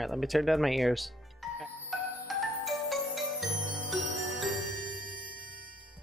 Alright, let me turn down my ears.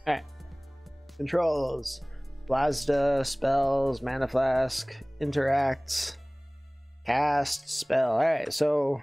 Alright. Controls. Blazda, spells, mana flask, interact, cast, spell. Alright, so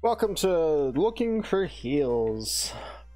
welcome to looking for heals.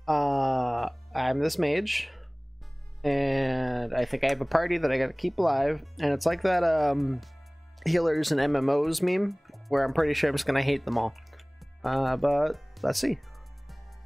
Uh I'm this mage. And I think I have a party that I gotta keep alive. And it's like that um healers and MMOs meme where I'm pretty sure I'm just gonna hate them all. Uh, but let's see.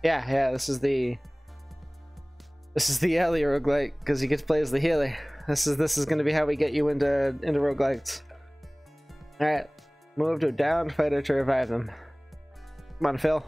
Yeah, yeah, this is the this is the Ellie roguelike because you get to play as the healer. This is this is gonna be how we get you into into roguelikes. Alright. Move to a downed fighter to revive them. Come on, Phil.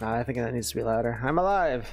Nah, I think that needs to be louder. I'm alive!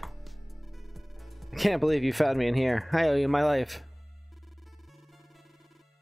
I can't believe you found me in here. I owe you my life.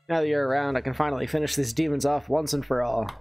Now that you're around, I can finally finish these demons off once and for all.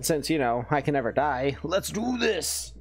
Since, you know, I can never die, let's do this!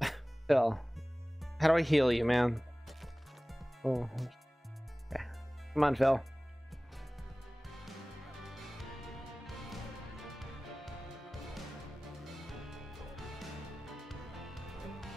Phil, how do I heal you, man? Oh, okay. Come on, Phil.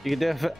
You can do it.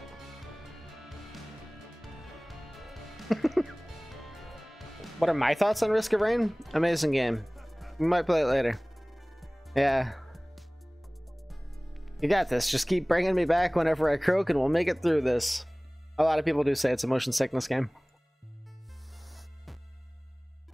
What are my thoughts on Risk of Rain? Amazing game. We might play it later. Yeah. You got this. Just keep bringing me back whenever I croak and we'll make it through this. A lot of people do say it's a motion sickness game.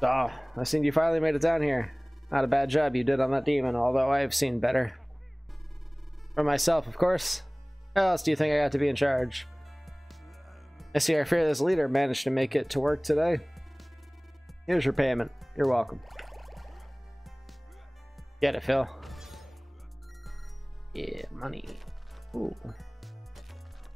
Oh, I seen you finally made it down here. Not a bad job you did on that demon, although I have seen better. For myself, of course. How else do you think I got to be in charge? I see our fearless leader managed to make it to work today. Here's your payment. You're welcome. Get it, Phil. Yeah, money. Ooh.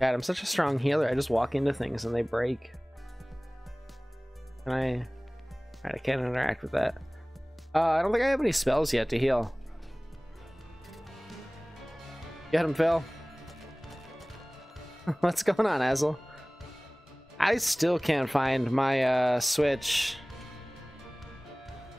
God, I'm such a strong healer. I just walk into things and they break. Can I... Alright, I can't interact with that. Uh, I don't think I have any spells yet to heal. Get him, Phil. What's going on, Azel? I still can't find my uh, Switch.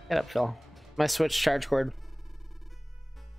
Get up, Phil. My Switch charge cord.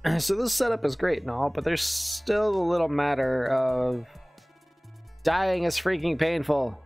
so this setup is great and all, but there's still a little matter of dying is freaking painful.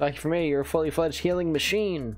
Like for me, you're a fully fledged healing machine.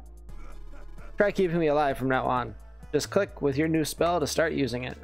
Try keeping me alive from now on. Just click with your new spell to start using it.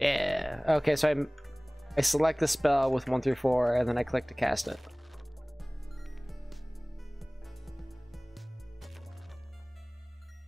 Yeah. Okay, so I'm I select the spell with one through four, and then I click to cast it.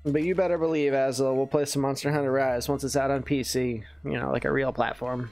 But you better believe, Azul, we'll play some Monster Hunter Rise once it's out on PC. You know, like a real platform.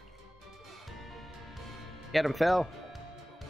Get him, Phil.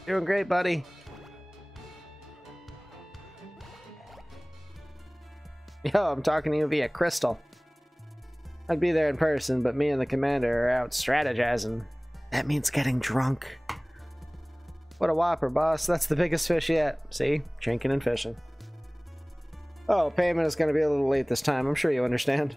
Doing great, buddy. Yo, I'm talking to you via Crystal. I'd be there in person, but me and the commander are out strategizing. That means getting drunk. What a whopper, boss. That's the biggest fish yet. See? Drinking and fishing. Oh, payment is going to be a little late this time. I'm sure you understand.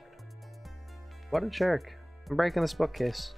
What a jerk. I'm breaking this bookcase.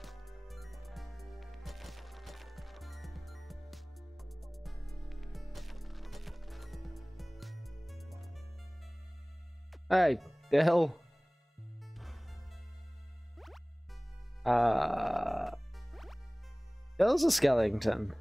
Hey, the? Uh, Bill's a skeleton.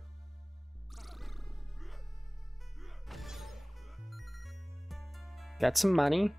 Got some money.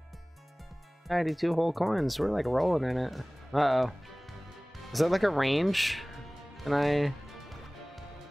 92 whole coins. We're like rolling in it. Uh-oh. Is that like a range? Can I...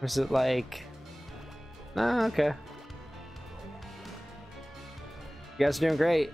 Or is it like... Ah, okay. You guys are doing great.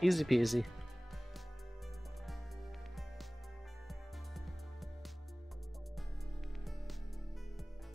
Easy peasy.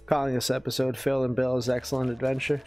calling this episode Phil and Bill's Excellent Adventure.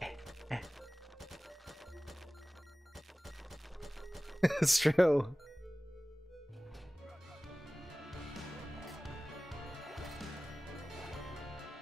it's true.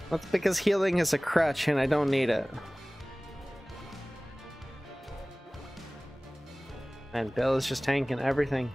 That's because healing is a crutch and I don't need it. And Bill is just tanking everything.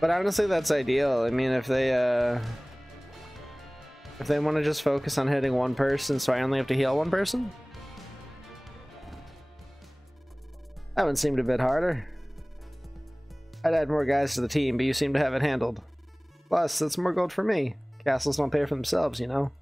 But honestly, that's ideal. I mean, if they, uh... If they want to just focus on hitting one person, so I only have to heal one person? That one seemed a bit harder. I'd add more guys to the team, but you seem to have it handled. Plus, that's more gold for me. Castles don't pay for themselves, you know?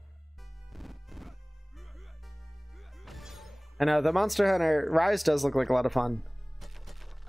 I know, the Monster Hunter Rise does look like a lot of fun.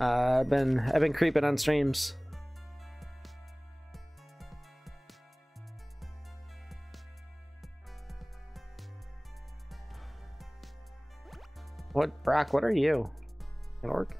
Uh, I've been I've been creeping on streams. What Brock, what are you? An orc?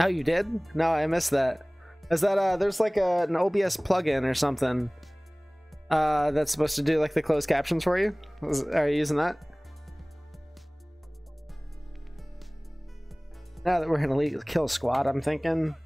Oh, you did? No, I missed that. Is that uh there's like a, an OBS plugin or something uh that's supposed to do like the closed captions for you? Is, are you using that? Now that we're in a kill squad, I'm thinking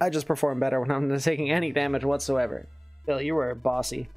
I just perform better when I'm not taking any damage whatsoever. Bill, you were bossy.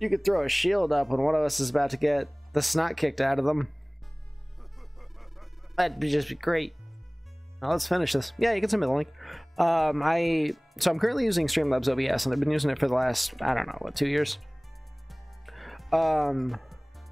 You could throw a shield up when one of us is about to get the snot kicked out of them. That'd be just be great. Now let's finish this. Yeah, you can send me the link. Um, I so I'm currently using Streamlabs OBS, and I've been using it for the last I don't know what two years. Um,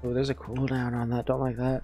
oh, there's a cooldown on that. Don't like that.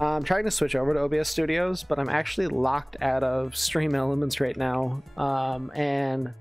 I'm trying to switch over to OBS Studios, but I'm actually locked out of Stream Elements right now, um, and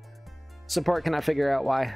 support cannot figure out why.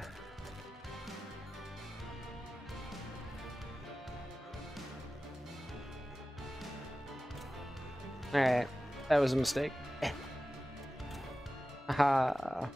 Alright, that was a mistake. Aha.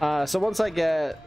Uh, so once I get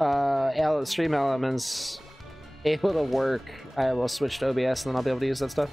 uh, stream elements able to work, I will switch to OBS and then I'll be able to use that stuff.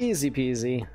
Easy peasy.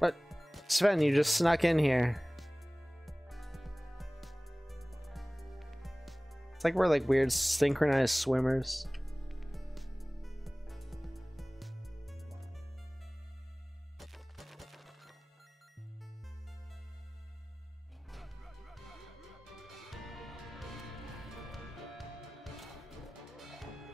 But Sven, you just snuck in here. It's like we're like weird synchronized swimmers.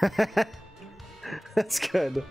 That's good.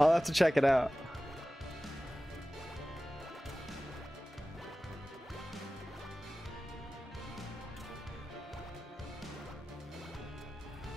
I'll have to check it out.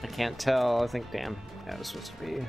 I can't tell. I think, damn. Yeah, this was supposed to be...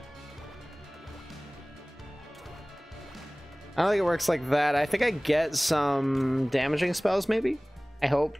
I don't think it works like that. I think I get some damaging spells, maybe? I hope.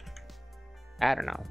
I don't know.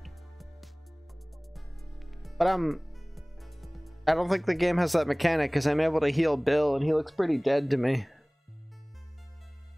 But I'm I don't think the game has that mechanic because I'm able to heal Bill and he looks pretty dead to me.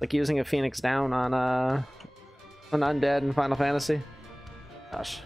Like using a Phoenix down on uh, an undead in Final Fantasy. Gosh.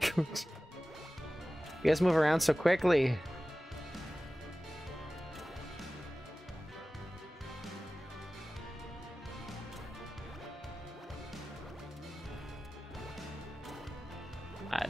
you guys move around so quickly.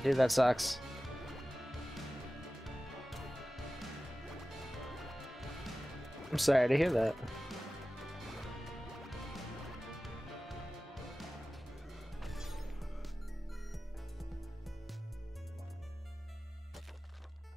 Dude, that sucks. I'm sorry to hear that.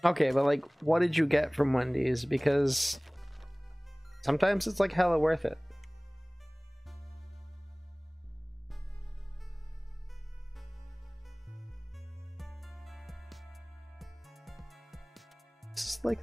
okay, but like, what did you get from Wendy's? Because sometimes it's like hella worth it.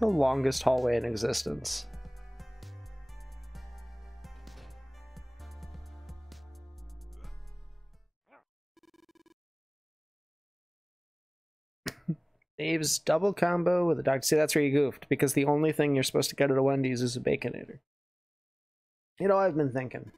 Like the longest hallway in existence. Dave's double combo with a doctor. See, that's where you goofed, because the only thing you're supposed to get at a Wendy's is a Baconator. You know, I've been thinking.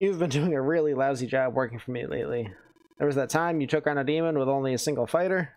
You've been doing a really lousy job working for me lately. There was that time you took on a demon with only a single fighter.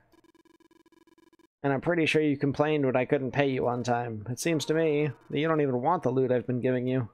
And I'm pretty sure you complained when I couldn't pay you on time. It seems to me that you don't even want the loot I've been giving you.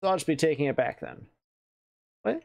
So I'll just be taking it back then. What?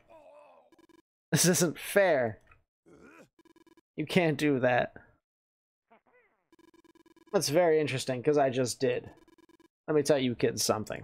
This isn't fair. You can't do that. That's very interesting, because I just did. Let me tell you kids something.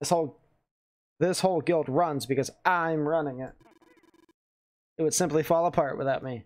This whole this whole guild runs because I'm running it. It would simply fall apart without me.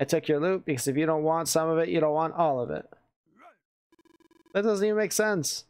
I took your loot because if you don't want some of it, you don't want all of it. That doesn't even make sense.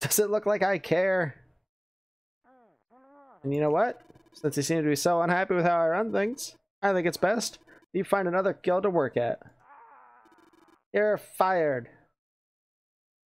Does it look like I care? And you know what? Since you seem to be so unhappy with how I run things, I think it's best you find another guild to work at. You're fired.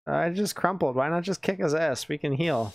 I just crumpled. Why not just kick his ass? We can heal.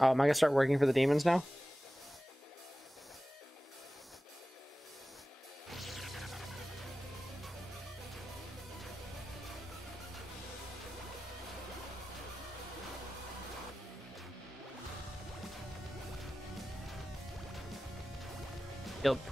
Oh, am I gonna start working for the demons now?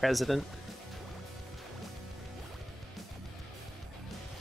President.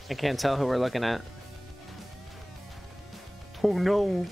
I can't tell who we're looking at. Oh no!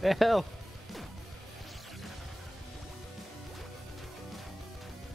The hell?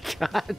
God.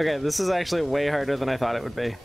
Okay, this is actually way harder than I thought it would be.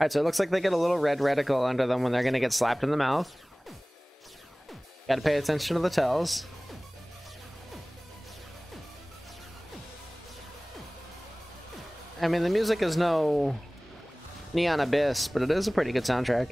Alright, so it looks like they get a little red reticle under them when they're gonna get slapped in the mouth. Gotta pay attention to the tells. I mean, the music is no Neon Abyss, but it is a pretty good soundtrack.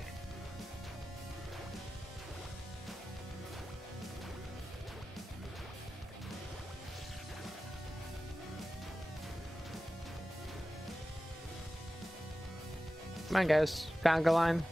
Come on, guys. Conga line.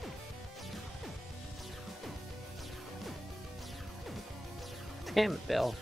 Damn it, Bill.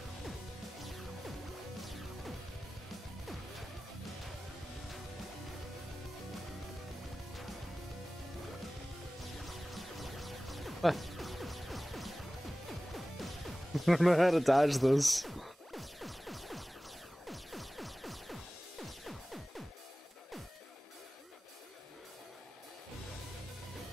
What? I don't know how to dodge this.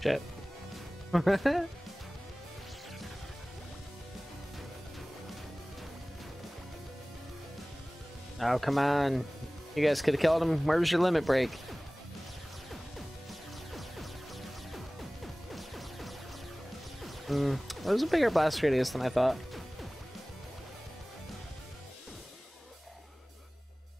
Shit. oh, come on. You guys could have killed him. Where was your limit break? Hmm. It was a bigger blast radius than I thought.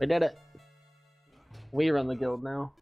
We did it. We run the guild now.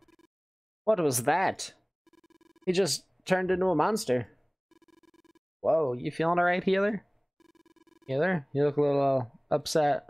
What was that? He just turned into a monster. Whoa, you feeling alright, healer? Healer? You look a little uh, upset.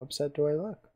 Upset do I look?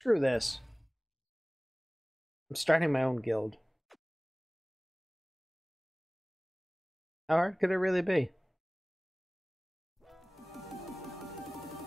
Screw this. I'm starting my own guild. How hard could it really be?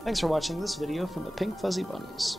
Thanks for watching this video from the Pink Fuzzy Bunnies.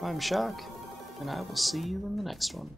I'm Shock, and I will see you in the next one.